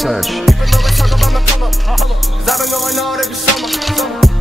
time. People know I talk about my come up. Cause I've been going all every summer.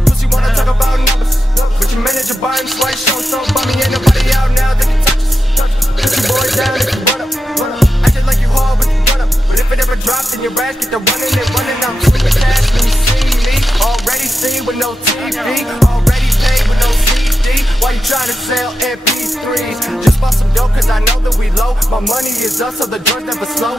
Pussy wanna talk about numbers. But your manager buying swipe, showing something about me. Ain't nobody out now that can touch us. Pussy boy down if you run up. Run up. I just like you hard, but you run up. But if it ever drops in your ass, get the running and running. I'm giving the cash when you see me. Already seen with no TV. Already paid with no CD. Why you trying to sell MP3s? Just bought some dope, cause I know that we low. My money is up, so the drugs never slow.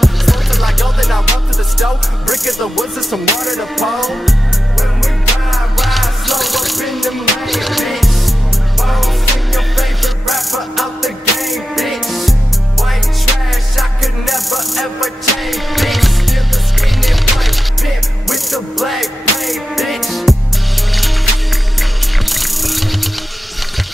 Till I go, then I run to the stove. Brick in the woods and some water to pour. When we ride, ride slow up in the main, bitch. Bones in your favorite rapper out the game, bitch. White trash, I could never ever change, bitch.